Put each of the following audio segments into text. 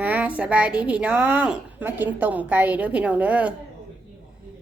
อ่าสบายดีพี่น้อง มากินต้มไก่เด้อพี่น้องเด้อ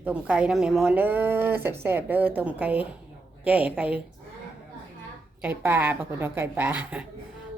ต้มไก่น้ำแม่มอนเด้อแซ่บๆเด้อต้มไก่แจ้ไก่ไก่ป่าปรากฏว่าไก่ป่า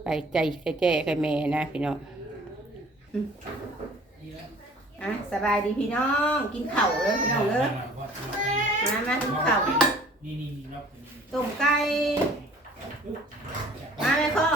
ไก่ใจไก่แจ้ไก่แม่นะพี่น้องอืมอะสบายดีพี่น้อง กินข้าวเลยพี่น้องเด้อมามากินข้าวนี่นี่นี่นับนี่ต้มไก่ มาแม่พ่อ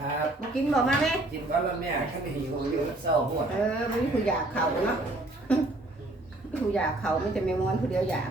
ครับมากินบอกมาแม่กินก้อนละแม่ขั้นหิวอยู่เศร้าปวดเออไม่มีผู้อยากเขาเนาะไม่มีผู้อยากเขาไม่จะไม่ม้วนผู้เดียวอยาก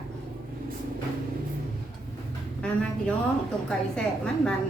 มามาพี่น้องต้มไก่แซ่บมันมัน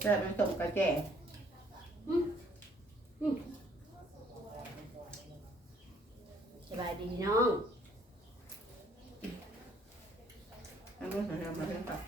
แซ่บมันต้มไก่แก่ สบายดี น้องอันนี้เรามาเรื่องก่อน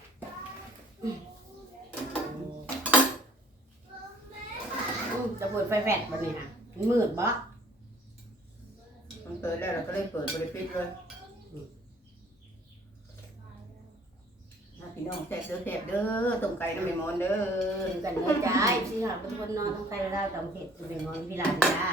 อืมจะเปิดไฟแฟลชบันนี้นะมันมืดบ่มันเปิดแล้วเราก็เลยเปิดบริปิดเลยมาพี่น้องแซ่บเด้อแซ่บเด้อต้มไก่น้ำไม่มอนเด้อเป็นกันเนื้อใจสิค่ะทุกคนนอนต้องใครเราตำเผ็ดจะเป็นนอนพี่หลานจ้า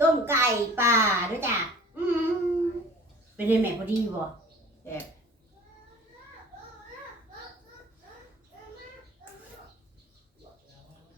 ต้มไก่ป่าด้วยจ้ะอืม เป็นในแม่พอดีบ่แซ่บ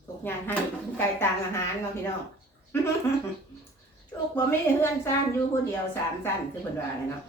ทุกอย่างให้ไก่ต่างอาหารเนาะพี่น้องลูกบ่มีเฮือนซ่านอยู่ผู้เดียวสามสั้นคือเพิ่นว่าเลยเนาะ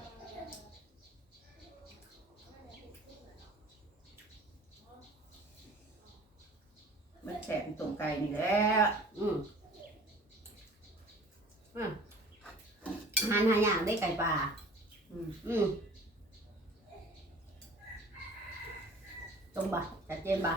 มันแซ่บตรงไก่นี่แหล้วอืมอืมอาหารหาอย่างได้ไก่ป่า อืมอืมตรงบ่จัดเจนบ่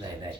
ได้ได้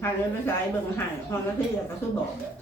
ทางนี้ไปใช้เบิ่งให้ห้องนาทีก็คือบอกทุก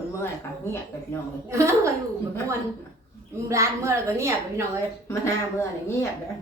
คนเมื่อยค่ะเงียบไปพี่น้องเลยก็อยู่แบบม่วนร้านเมื่อแล้วก็เงียบไปพี่น้องเอ้ยมาหน้าเมื่อนี่เงียบเลย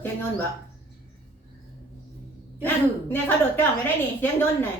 เสียงยนต์บ่จื้อ เนี่ยเขาโดดจ้องไม่ได้นี่เสียงยนต์น่ะ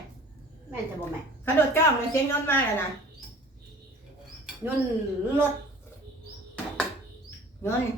แม่นจะบ่แม่เขาโดดจ้องเลยเสียงยนต์มาแล้วนะยุ่นรถยนต์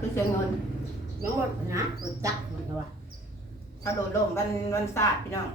คือเสียงยนต์ยังรถนะรถจักรมันก็ว่าเขาโดดลงวันวันศาสตร์พี่น้อง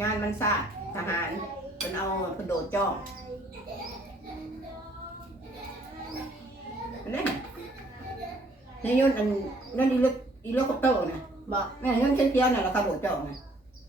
งานวันศาสตร์ทหารเป็นเอาเป็นโดดจ้องอั นนี้นี่ยนต์อันนั่นอีลูกอีลูกกระโตนะบอกแม่ยนต์เทียวๆน่ะแล้วเขาโดดจ้องนะ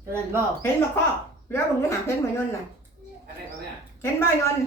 เตือนบอกเห็นมาข้อแล้วมึงจะหาเห็นมายนต์น่ะอะไรครับแม่เห็นมายนต์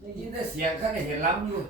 ได้ยินแต่เสียงข้างในเห็นล้ำอยู่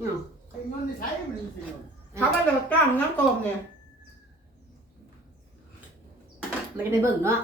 อืมไอ้นนท์นี่ใช้มันสิเขาก็โดดจ้องน้ำกลมเนี่ยไม่ได้ไปเบิ่งเนาะ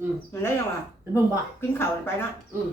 อืมมันได้ยังวะไปเบิ่งบ่กินข้าวไปเนาะอืม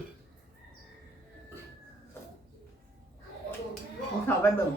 กินข้าวไปเบิ่ง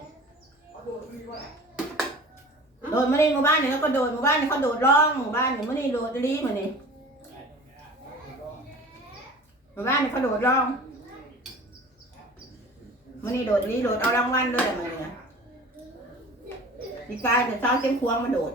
โดดมาในหมู่บ้านเนี่ยเขาก็โดดหมู่บ้านเนี่ยเขาโดดร่องหมู่บ้านเนี่ยไม่ได้โดดรีเหมือนนี่หมู่บ้านเนี่ยเขาโดดร่องมันนี่โดดรีโดดเอารางวัลด้วยอะไรเนี่ยดีกายแต่เช้าเชียงควงมาโดด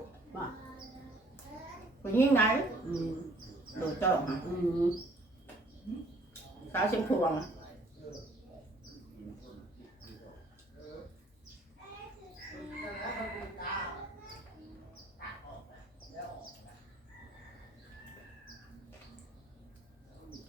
คนยิ่งไหนอืมโดดจ้องอะอืมเช้าเชียงควงอะ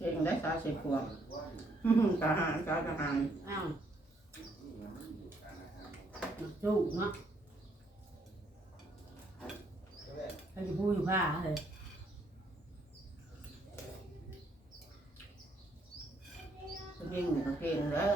เก่งได้เช้าเชียงควงทหารเช้าทหารอ้าวจูเนาะใครจะพูดอยู่ผ้าเลยเป็นยิงนี่ก็เก่งเด้อ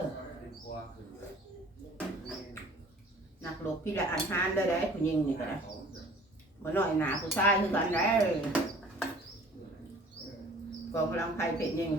นักรบพี่ละอันหานเด้อได้ผู้ยิงนี่ก็ได้บ่น้อยหนาผู้ชายคือกันได้ กองกำลังไพ่เป็ดยิง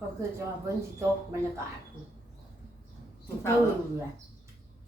ก็คือจะมาเพิ่นสิตกบรรยากาศมื้อตื้เช้าอเลย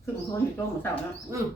ขึ้นคนอยู่โต๊ะมื้อเช้าเนาะอืม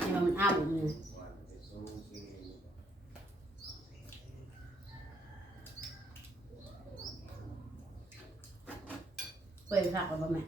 นี่มันอ้าวนี่เปิดผักแล้วบ่แม่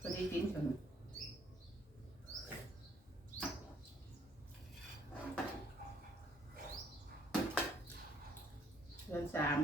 พอดีกินซั่นเดือนสาม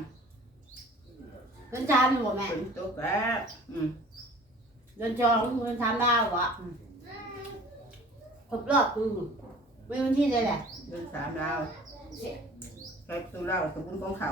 เดิน จามอยู่บ่แม่ฝนตกแล้วอืมเดินจองเดินทำดาวบ่ครบรอบอืมไม่วันที่ใดแหละเดือนสามแล้วไปตูเล่าสมุนของเขา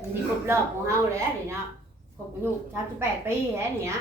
วันที่ครบรอบของเฮาแล้วนี่เนาะครบอายุ38ปีแล้วนี่นะ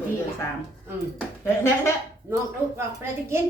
เดือนสามอืมเฮ้เฮ้เฮ้น้องลูกเราไปจะกิน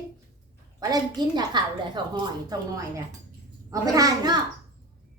ไปแล้วกินอย่าข่าวเลยท้องห้อยท้องน้อยเนี่ยเอาไปทานเนาะ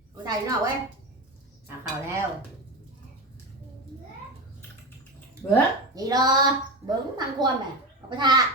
เอาไปทานเนาะเว้ย อย่าข่าวแล้วเบิ้งนี่รอเบิ้งทางควรไหมเอาไปทาน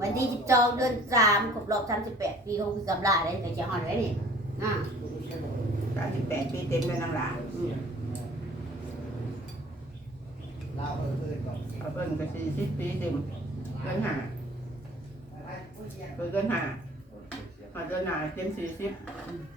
วันที่12เดือน3ครบรอบ38ปีของพี่กำลาได้แต่จะฮอดได้นี่อ่าสามสิบแปดปีเต็มแล้วนางหลานลาวเออเออก่อนเขาเพิ่นก็สี่สิบปีเต็มเกินห้าเกินห้า มาเกินห้าเต็มสี่สิบ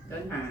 เกินห้า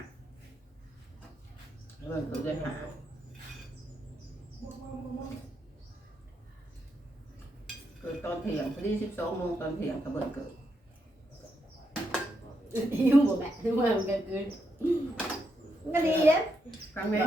เออเกินห้าเกิดตอนเที่ยงพอดีสิบสองโมงตอนเที่ยงเขาเบิ่นเกิดหิวบ่แม่หิวเมื่อมันกันคืนมันก็ดีเด้ครั้งนี้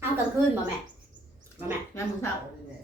เอากลางคืนบ่แม่บ่แม่น้ำมือเช้า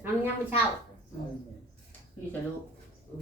น้องยังไม่เช่าอืมพี่จะรู้อื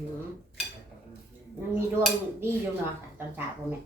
มยังมีดวงดีอยู่เนาะตอนเช้าบ่แม่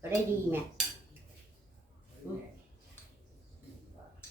ก็ได้ดีแม่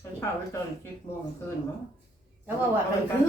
ตอนเช้าแล้วตอนสิบโมงคืนมั้งเจ้าว่าว่ากลางคืน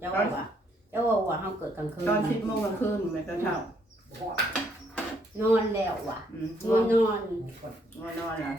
เจ้าว่าว่าเจ้าว่าว่าเฮาเกิดกลางคืนตอนสิบโมงกลางคืนไหมตอนเช้านอนแล้วว่ะอืมนอนนอนนอนนอนแล้ว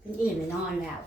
เป็นอิ่มเลยนอนแล้ว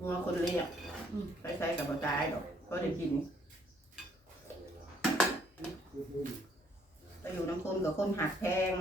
งัวคนเรียกอืมไปใส่กับบ่ตายดอกก็ได้กิน ไปอยู่น้ำคนกับคนหักแพง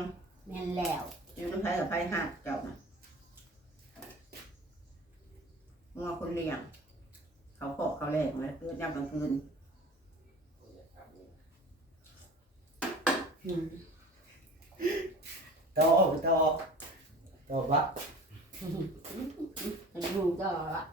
แม่นแล้วอยู่น้ำไผ่กับไผ่หักเจ้าน่ะงัวคนเลี้ยง เขาเคาะเขาแรงแล้วเกิดยามกลางคืนอืมต่อต่อต่อวะให้อยู่ก็ว่า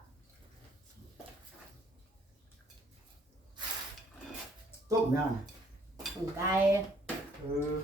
ต้มน้ ต้มไก่ำเออ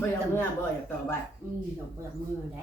บ่อยากเมื่อบ่อยากต่อบัดอืมดอกเปลือกมือได้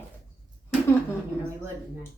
อยู่ในไม่เบิ้ลนะ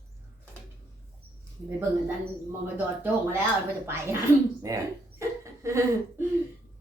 ไปเบิ่งอันนั้นมองไปโดดโจ้งมาแล้วมันจะไปนะแม่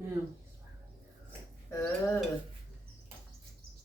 อืมเออ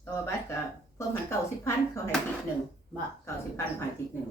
ต่อบัดก็เพิ่มหันเก้าสิบพันเขาให้ติดหนึ่งเก้าสิบพันผ่านติดหนึ่ง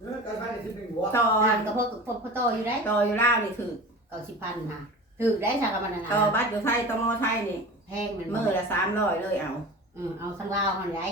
เออการพันที่เป็นหัวต่อ อ่านก็พวกพวกพ่อโตอยู่ได้ต่ออยู่ล่าวนี่ถือเก้าสิบพันนะ ถือได้ชากรรมนาต่อบัดอยู่ไทยต่อมอไทยนี่แพงมันมือละสามร้อยเลยเอาอืมเอาทั้งลาวมันได้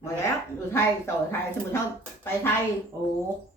หมดแล้วอยู่ไทยต่อไทยสมมติเขาไปไทยโอ้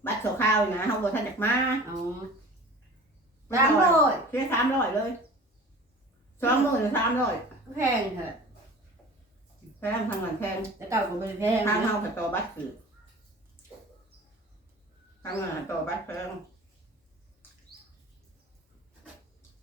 บัตรโซข้าวนี่นะเขาบอกท่านอยากมาเอาสามร้อยเชื่อสามร้อยเลยสองหมื่นสามร้อยแพงเถอะแพงทางหลังแพงแล้วเก่าก็ไม่แพงทางนะเฮากับต่อบัตรคือทางหลังต่อบัตรแพง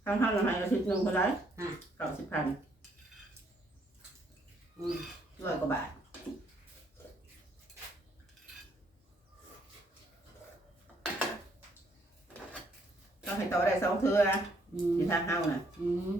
ทางเฮาหลังให้อาทิตย์หนึ่งเท่าไหร่เก้าสิบพันอืมร้อยกว่าบาทเราให้ต่อได้สองเทืออืมอยู่ทางเฮาน่ะอืม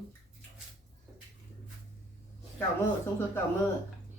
เก้ามือสูงสุดเก้ามือ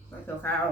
ไปเกี่ยวข้าว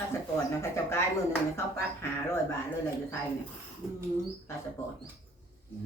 พาสปอร์ตนะคะเจ้ากายมือหนึ่งเนี่ยเขาปัดหาร้อยบาทเลยเลยอยู่ไทยเนี่ยอืมพาสปอร์ตเนี่ย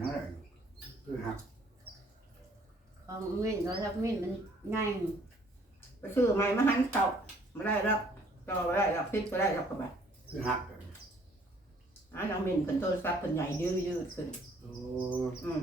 นั่นแหละคือหักของเม่นก็ทับเม่นมันง่ายไปซื้อใหม่มาหันเข่าไม่ได้แล้วจอไม่ได้แล้วพิษไม่ได้แล้วก็ไปคือหักอ่าน้องมินเป็นโทรศัพท์เป็นใหญ่ยืดยืดขึ้นโอ้อืม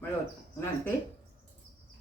มาโหลดนั่นติ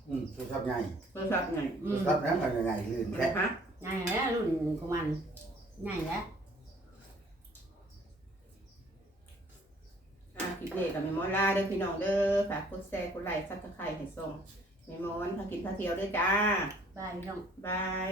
อืมโทรศัพท์ใหญ่โทรศัพท์ใหญ่อืโทรมศัพท์นั้นมันยังไงลื่นนะแค่ ฮะง่ายแล้วรุ่นของมัน ง่ายแล้วอ่าคลิปนี้กับแม่มอนลาเด้อพี่น้องเด้อฝากกดแชร์กดไลค์ซับสไครต์ให้ส่งแม่มอนพากินพาเที่ยวเด้อจ้าบายพี่น้องบาย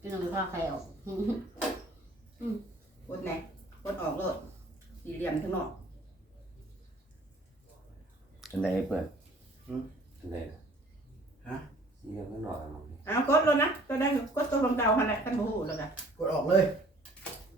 พี่น้องข้าวไข่ออกกดไหนกดออกโลดสี่เหลี่ยมทั้งนอกอันใดเปิดอันใดฮะ สีเหลืองก็หน่อยมั้ง เอากดเลยนะก็ได้กดตัวลงเตาขนาดขั้นหูแล้วกันกดออกเลย